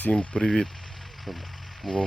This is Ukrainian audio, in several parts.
Всім привіт!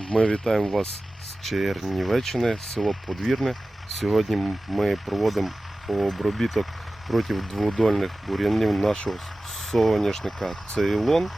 Ми вітаємо вас з Чернівеччини, село Подвірне. Сьогодні ми проводимо обробіток проти дводольних бур'янів нашого соняшника Цейлон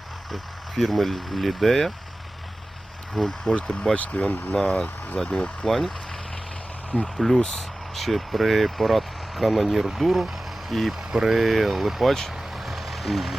фірми Лідея. Ви можете бачити його на задньому плані. Плюс ще препарат Канонір Дуру і прилипач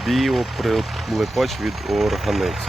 біоприлипач від органиці.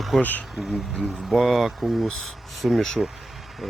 Також в бакову с- сумішу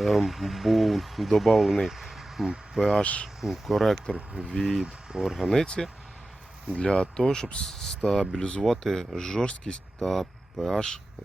ем, був додавлений pH коректор від органиці для того, щоб стабілізувати жорсткість та pH е,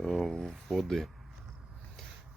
води.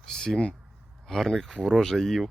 Всім гарних врожаїв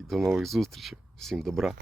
і до нових зустрічей. Всім добра!